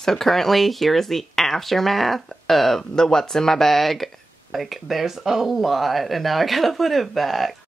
So currently here is the aftermath of the what's in my bag. Like there's a lot and now I gotta put it back.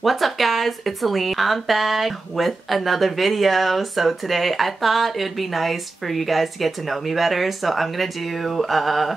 What's up guys, it's Celine. I'm back with another video. So today I thought it would be nice for you guys to get to know me better. So I'm gonna do uh,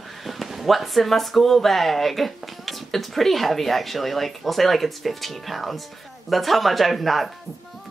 what's in my school bag. It's, it's pretty heavy actually, like we'll say like it's 15 pounds. That's how much I've not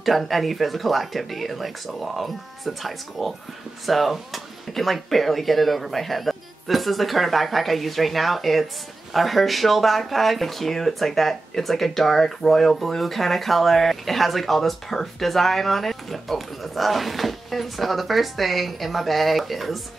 done any physical activity in like so long, since high school. So I can like barely get it over my head. This is the current backpack I use right now. It's a Herschel backpack. It's cute. It's like that. It's like a dark royal blue kind of color. It has like all this perf design on it. I'm gonna open this up. And so the first thing in my bag is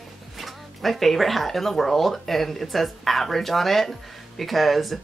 my favorite hat in the world and it says average on it because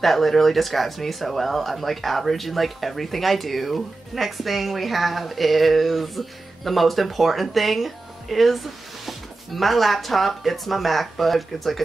that literally describes me so well. I'm like average in like everything I do. Next thing we have is the most important thing is my laptop. It's my MacBook. It's like a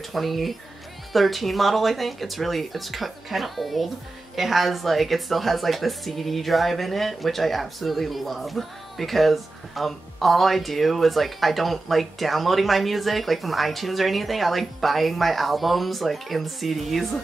2013 model I think. It's really, it's kind of old. It has like, it still has like the CD drive in it, which I absolutely love because um, all I do is like I don't like downloading my music like from iTunes or anything. I like buying my albums like in CDs.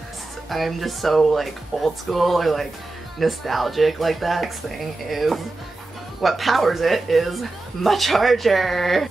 I'm just so like old school or like nostalgic like that. Next thing is what powers it is my charger.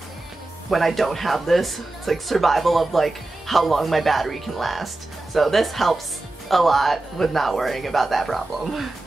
When I don't have this, it's like survival of like how long my battery can last. So this helps a lot with not worrying about that problem.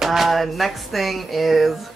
Uh, next thing is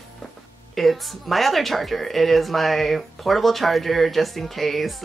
it's my other charger. It is my portable charger just in case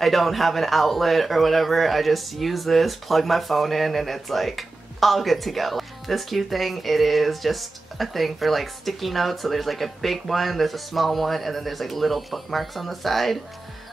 I don't have an outlet or whatever. I just use this, plug my phone in, and it's like all good to go. This cute thing, it is just a thing for like sticky notes. So there's like a big one, there's a small one, and then there's like little bookmarks on the side.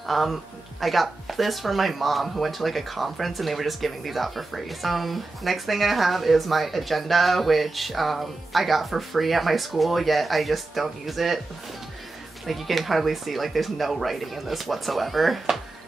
Um, I got this from my mom who went to like a conference and they were just giving these out for free. So um, next thing I have is my agenda which um, I got for free at my school yet I just don't use it. Like you can hardly see like there's no writing in this whatsoever.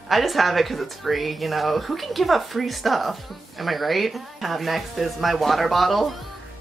I just have it because it's free, you know. Who can give up free stuff? Am I right? have next is my water bottle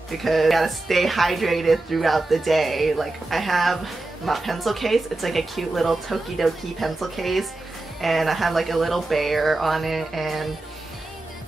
because I gotta stay hydrated throughout the day. Like I have my pencil case. It's like a cute little Tokidoki pencil case and I have like a little bear on it and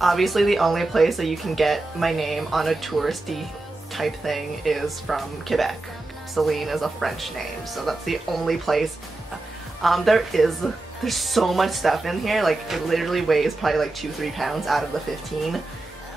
obviously the only place that you can get my name on a touristy type thing is from Quebec. Celine is a French name so that's the only place. Um, there is there's so much stuff in here, like it literally weighs probably like 2-3 pounds out of the 15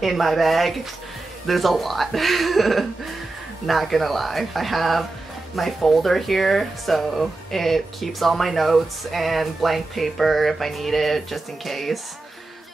in my bag. There's a lot. Not gonna lie. I have my folder here so it keeps all my notes and blank paper if I need it just in case.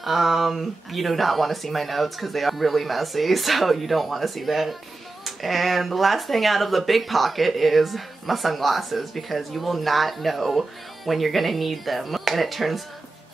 Um, you do not want to see my notes because they are really messy so you don't want to see that. And the last thing out of the big pocket is my sunglasses because you will not know when you're gonna need them. And it turns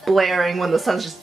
blaring when the sun's just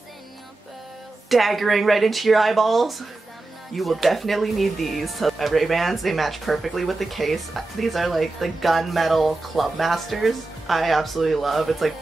daggering right into your eyeballs. You will definitely need these. So my Ray-Bans, they match perfectly with the case. These are like the Gunmetal Club Masters. I absolutely love. It's like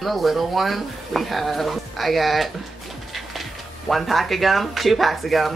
the little one we have, I got one pack of gum, two packs of gum,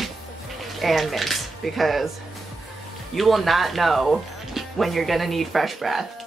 and mints because you will not know when you're gonna need fresh breath.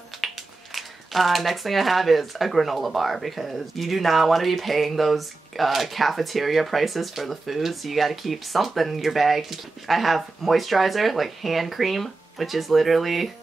Uh, next thing I have is a granola bar because you do not want to be paying those uh, cafeteria prices for the food so you got to keep something in your bag. I have moisturizer like hand cream which is literally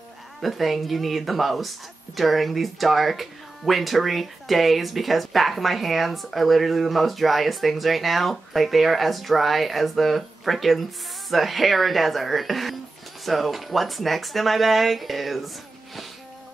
the thing you need the most during these dark wintry days because back of my hands are literally the most driest things right now. Like they are as dry as the freaking Sahara Desert. so what's next in my bag is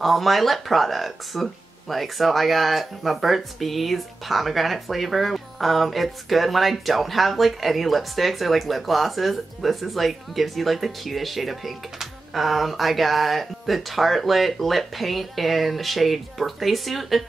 all my lip products. Like, so I got my Burt's Bees pomegranate flavor. Um, it's good when I don't have like any lipsticks or like lip glosses. This is like, gives you like the cutest shade of pink. Um, I got the Tarteist lip paint in shade Birthday Suit.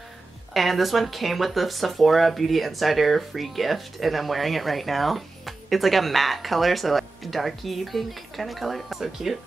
And this one came with the Sephora Beauty Insider free gift and I'm wearing it right now. It's like a matte color, so like darky pink kind of color. So cute.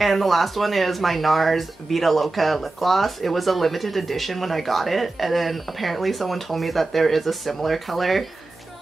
And the last one is my NARS Vida Loca lip gloss. It was a limited edition when I got it and then apparently someone told me that there is a similar color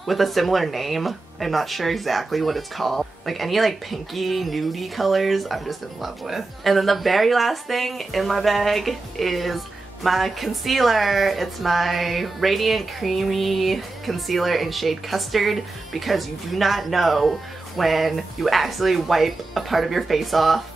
with a similar name I'm not sure exactly what it's called. Like any like pinky nudie colors I'm just in love with. And then the very last thing in my bag is my concealer. It's my Radiant Creamy Concealer in shade Custard because you do not know when you actually wipe a part of your face off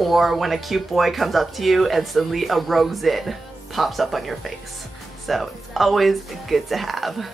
or when a cute boy comes up to you and suddenly a rose it pops up on your face. So it's always good to have.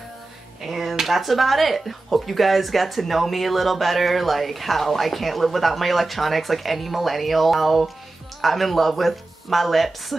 And that's about it. Hope you guys got to know me a little better, like how I can't live without my electronics like any millennial. How I'm in love with my lips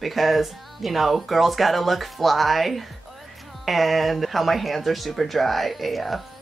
because, you know, girls gotta look fly. And how my hands are super dry AF.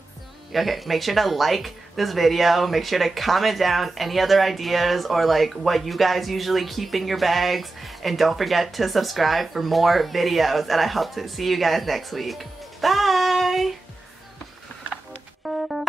Okay, make sure to like this video. Make sure to comment down any other ideas or like what you guys usually keep in your bags. And don't forget to subscribe for more videos. And I hope to see you guys next week. Bye!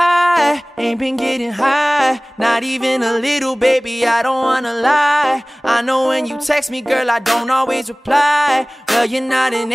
I ain't been getting high, not even a little, baby. I don't wanna lie. I know when you text me, girl, I don't always reply. Well, you're not an